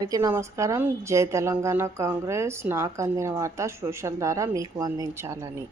అందరికీ నమస్కారం. జై తెలంగాణ కాంగ్రెస్ నాకు అందిన వార్త సోషల్ ద్వారా మీకు అందించాలని.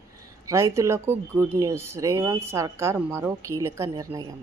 రైతులకు గుడ్ న్యూస్. రేవంత్ సర్కార్ మరో కీలక నిర్ణయం.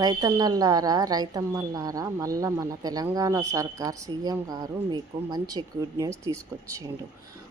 రైతన్నల్లారా రైతమ్మల్లారా మళ్ళా మన తెలంగాణ సర్కార్ సీఎం గారు మీకు మంచి గుడ్ న్యూస్ తీసుకొచ్చిండు.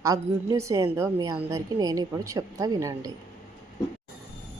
ఆ గుడ్ న్యూస్ ఏందో మీ అందరికీ నేను ఇప్పుడు చెప్తా వినండి.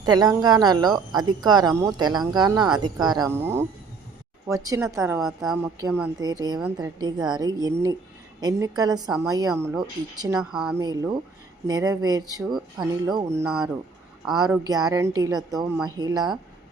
తెలంగాణలో అధికారము తెలంగాణ అధికారము వచ్చిన తర్వాత ముఖ్యమంత్రి రేవంత్ రెడ్డి గారి ఎన్ని ఎన్నికల సమయంలో ఇచ్చిన హామీలు నెరవేర్చు పనిలో ఉన్నారు. ఆరు గ్యారంటీలతో మహిళ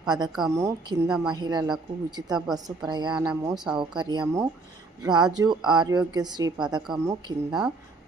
పథకము కింద మహిళలకు ఉచిత బస్సు ప్రయాణము సౌకర్యము రాజు ఆరోగ్యశ్రీ పథకము కింద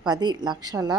పది లక్షల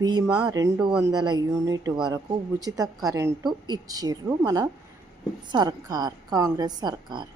బీమా రెండు వందల యూనిట్ వరకు ఉచిత కరెంటు ఇచ్చిర్రు మన సర్కార్ కాంగ్రెస్ సర్కార్.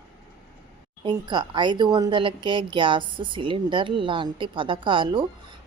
ఇంకా ఐదు వందలకే గ్యాస్ సిలిండర్ లాంటి పథకాలు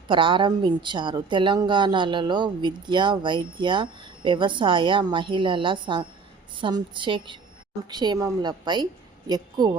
ప్రారంభించారు. తెలంగాణలో విద్య వైద్య వ్యవసాయ మహిళల సంక్షే సంక్షేమంలపై ఎక్కువ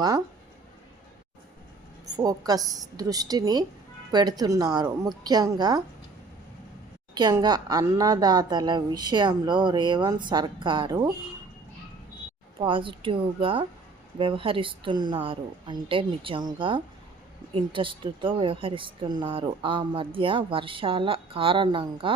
ఫోకస్ దృష్టిని పెడుతున్నారు. ముఖ్యంగా ముఖ్యంగా అన్నదాతల విషయంలో రేవంత్ సర్కారు పాజిటివ్గా వ్యవహరిస్తున్నారు. అంటే నిజంగా ఇంట్రెస్ట్తో వ్యవహరిస్తున్నారు. ఆ మధ్య వర్షాల కారణంగా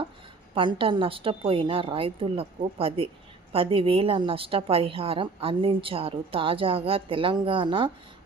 పంట నష్టపోయిన రైతులకు పది పదివేల నష్టపరిహారం అందించారు. తాజాగా తెలంగాణ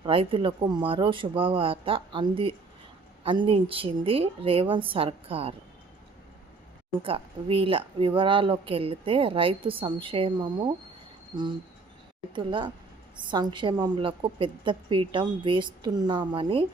రైతులకు మరో శుభవార్త అంది అందించింది రేవంత్ సర్కార్. ఇంకా వీళ్ళ వివరాల్లోకి వెళితే రైతు సంక్షేమము రైతుల సంక్షేమంలకు పెద్దపీఠం వేస్తున్నామని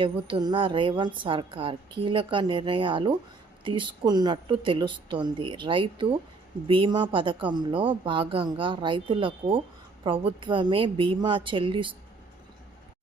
చెబుతున్న రేవంత్ సర్కార్ కీలక నిర్ణయాలు తీసుకున్నట్టు తెలుస్తోంది. రైతు బీమా పథకంలో భాగంగా రైతులకు ప్రభుత్వమే బీమా చెల్లి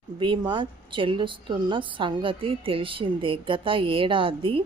బీమా చెల్లిస్తున్న సంగతి తెలిసిందే. గత ఏడాది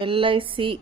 ఎల్ఐసి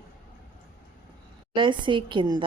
ఎల్ఐసి కింద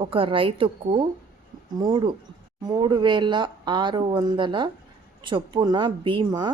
ఒక రైతుకు మూడు మూడు వేల ఆరు వందల చొప్పున బీమా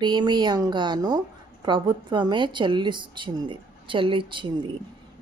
ప్రీమియంగాను ప్రభుత్వమే చెల్లించింది చెల్లించింది.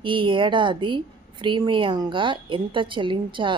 ఈ ఏడాది ప్రీమియంగా ఎంత చెల్లించా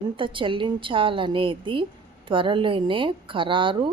ఎంత చెల్లించాలనేది త్వరలోనే ఖరారు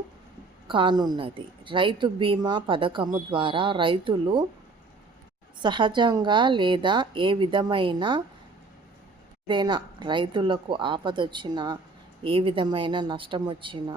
కానున్నది. రైతు బీమా పథకము ద్వారా రైతులు సహజంగా లేదా ఏ విధమైన ఏదైనా రైతులకు ఆపద వచ్చినా ఏ విధమైన నష్టం వచ్చినా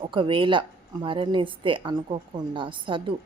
ఒకవేళ మరణిస్తే అనుకోకుండా సదు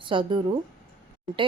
సదురు అంటే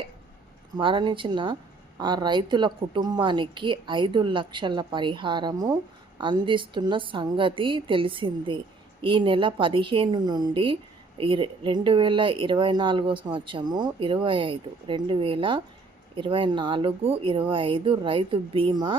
మరణించిన ఆ రైతుల కుటుంబానికి ఐదు లక్షల పరిహారము అందిస్తున్న సంగతి తెలిసింది. ఈ నెల పదిహేను నుండి రెండు వేల ఇరవై నాలుగో సంవత్సరము ఇరవై ఐదు రెండు వేల ఇరవై నాలుగు ఇరవై ఐదు రైతు బీమా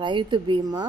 రైతు బీమా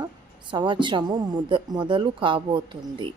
సంవత్సరము మొద మొదలు కాబోతుంది.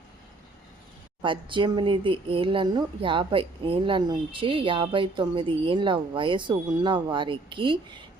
పద్దెనిమిది ఏళ్ళను యాభై ఏళ్ళ నుంచి యాభై తొమ్మిది ఏళ్ళ వయసు ఉన్న వారికి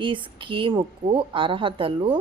ఈ స్కీముకు అర్హతలు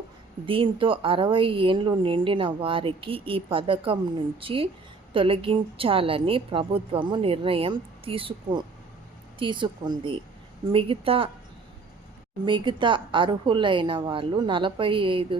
దీంతో అరవై ఏళ్ళు నిండిన వారికి ఈ పథకం నుంచి తొలగించాలని ప్రభుత్వము నిర్ణయం తీసుకు తీసుకుంది. మిగతా మిగతా అర్హులైన వాళ్ళు నలభై ఐదు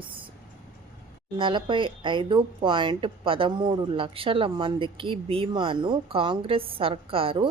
నలభై ఐదు పాయింట్ పదమూడు లక్షల మందికి బీమాను కాంగ్రెస్ సర్కారు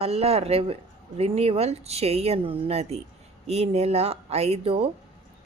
మళ్ళా రెవ్ రినివల్ చేయనున్నది. ఈ నెల ఐదో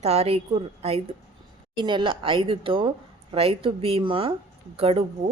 తారీఖు ఐదు ఈ నెల ఐదుతో రైతు బీమా గడువు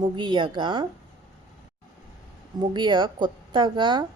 ముగియగా ముగియ కొత్తగా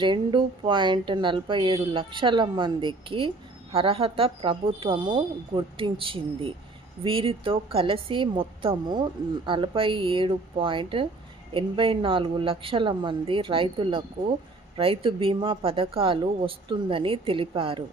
రెండు పాయింట్ నలభై ఏడు లక్షల మందికి అర్హత ప్రభుత్వము గుర్తించింది. వీరితో కలిసి మొత్తము నలభై ఏడు పాయింట్ ఎనభై నాలుగు లక్షల మంది రైతులకు రైతు బీమా పథకాలు వస్తుందని తెలిపారు.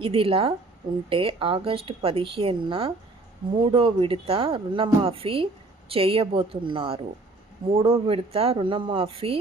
ఇదిలా ఉంటే ఆగస్టు పదిహేనున మూడో విడత రుణమాఫీ చేయబోతున్నారు. మూడో విడత రుణమాఫీ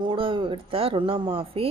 మూడో విడత రుణమాఫీ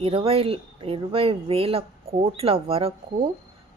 ఇరవై ఇరవై వేల కోట్ల వరకు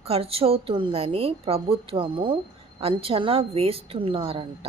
ఖర్చవుతుందని ప్రభుత్వము అంచనా వేస్తున్నారంట.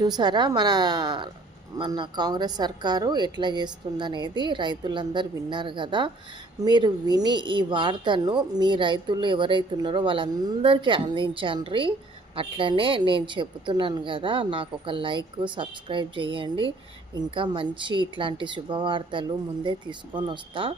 చూసారా? మన మన కాంగ్రెస్ సర్కారు ఎట్లా చేస్తుందనేది రైతులందరూ విన్నారు కదా. మీరు విని ఈ వార్తను మీ రైతులు ఎవరైతే ఉన్నారో వాళ్ళందరికీ అందించండి. అట్లనే నేను చెప్తున్నాను కదా నాకు ఒక లైక్ సబ్స్క్రైబ్ చేయండి. ఇంకా మంచి ఇట్లాంటి శుభవార్తలు ముందే తీసుకొని వస్తా.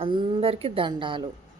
అందరికీ దండాలు.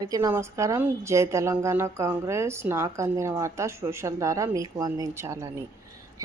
అందరికీ నమస్కారం. జై తెలంగాణ కాంగ్రెస్. నాకు అందిన వార్త సోషల్ ద్వారా మీకు అందించాలని.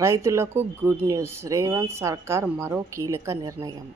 రైతులకు గుడ్ న్యూస్. రేవంత్ సర్కార్ మరో కీలక నిర్ణయం.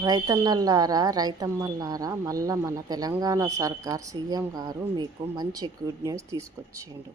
రైతన్నల్లారా రైతమ్మల్లారా మళ్ళా మన తెలంగాణ సర్కార్ సీఎం గారు మీకు మంచి గుడ్ న్యూస్ తీసుకొచ్చిండు.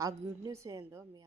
ఆ గుడ్ న్యూస్ ఏందో మీ